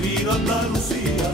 vino a Andalucía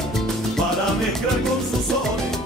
para mezclar con sus sones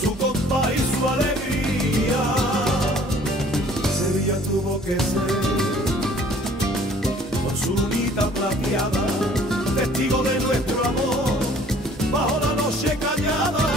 su compás y su alegría. Sevilla tuvo que ser con su unita plateada, testigo de nuestro amor, bajo la noche callada,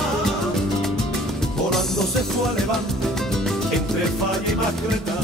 volándose su levante entre falla y mascleta,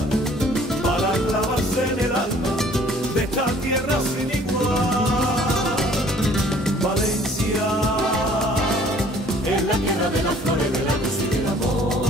de las flores, de la luz y del amor.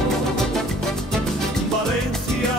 Valencia,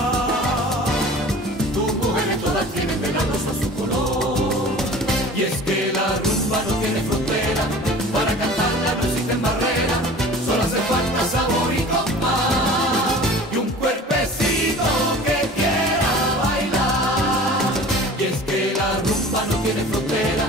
tus mujeres todas tienen de la rosa su color. Y es que la rumba no tiene frontera, para cantarla no existen barreras, solo hace falta sabor y compás. Y un cuerpecito que quiera bailar. Y es que la rumba no tiene frontera,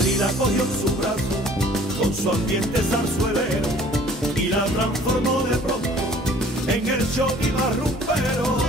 Madrid la cogió en su brazo con su ambiente zarzuelero y la transformó de pronto en el show y barrumpero.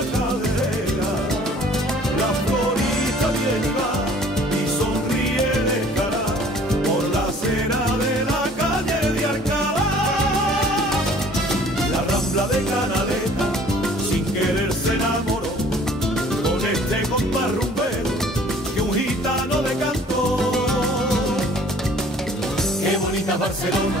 Barcelona,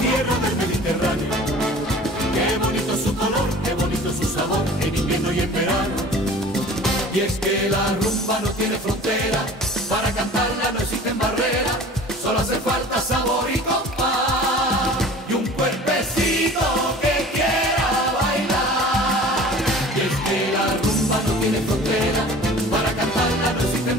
tierra del Mediterráneo. Qué bonito su color, qué bonito su sabor, en invierno y en verano. Y es que la rumba no tiene frontera, para cantarla no existen barreras, solo hace falta sabor y compás.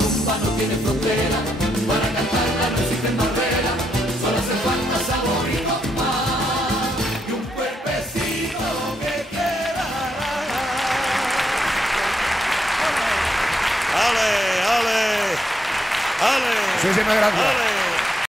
Rumba no tiene frontera, para cantarla no existen barreras, solo hace falta sabor y compás. Y un cuerpecito que quiera ¡Ale, ale! ¡Ale! Muchísimas gracias. ¡Ale!